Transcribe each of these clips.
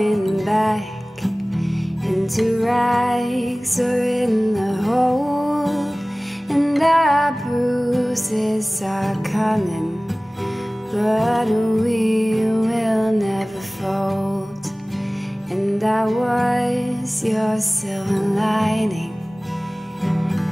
going back into rags or in the hole, and our bruises are coming, but we will never fold. And I was your silver lining,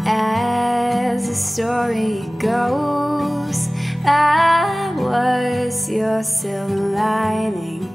as the story goes. I was your silver lining,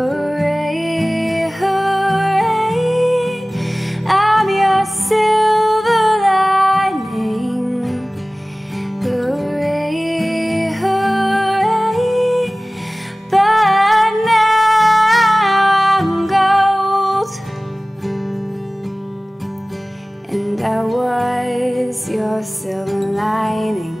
silver lining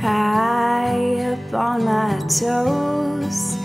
High up on my toes.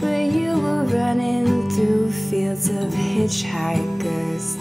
But you were running through fields of hitchhikers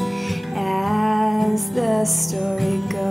As the story goes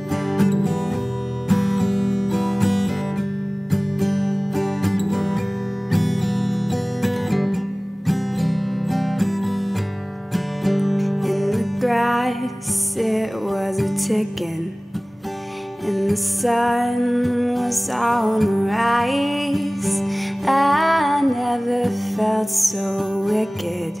grass, it was a ticking, and the sun was on the rise. I never felt so wicked.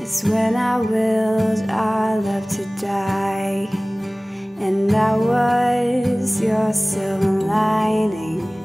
It's when I willed our love to die, and I was your silver lining.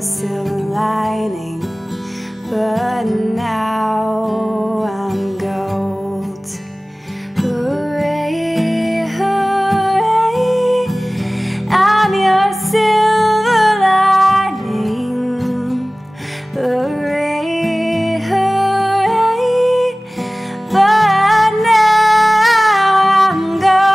Silver lining, but